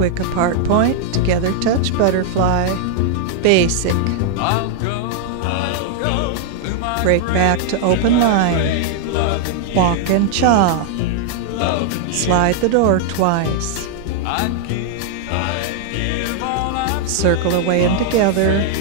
quick apart point, together touch butterfly, basic. Break back to open line, walk and cha. Slide the door twice. Circle away and together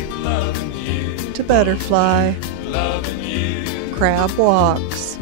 to butterfly, crab walks.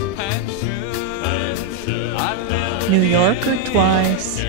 New Yorker twice.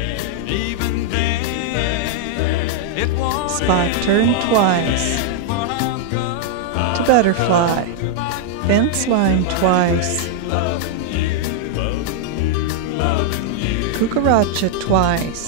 Spot turn twice. To butterfly. Fence line twice. Cucaracha twice.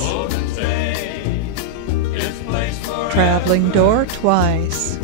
Traveling door twice.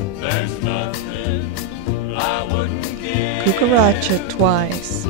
Cucaracha twice.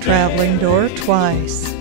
Traveling door twice.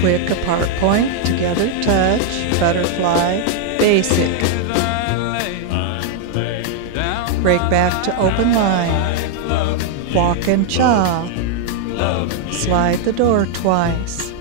Quick apart point, together touch, butterfly, basic. Break back to open line. Walk and cha. Slide the door twice.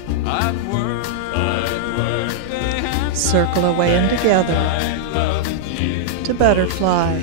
Circle away and together. To butterfly.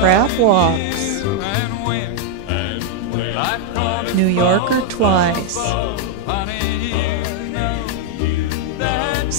Crab walks. New Yorker twice.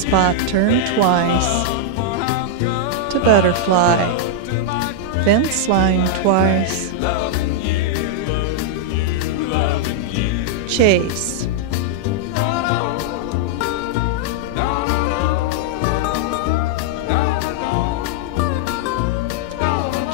Spot turn twice. To butterfly. Fence line twice. Chase.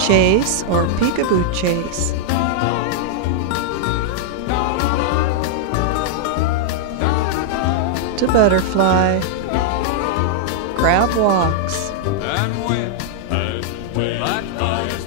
Chase or peekaboo chase. To butterfly. Crab walks.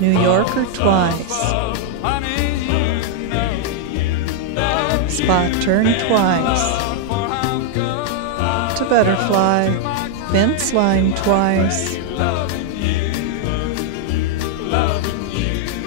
New Yorker twice. Spot turn twice. To butterfly. Fence line twice.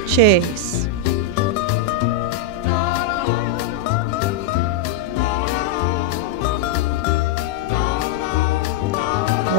Chase.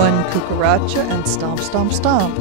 one cucaracha and stomp, stomp, stomp.